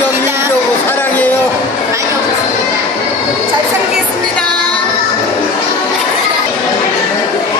경민이라고 사랑해요. 많이 없습니다. 잘생겼습니다.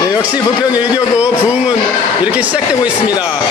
네, 역시 부평 일교구 부흥은 이렇게 시작되고 있습니다.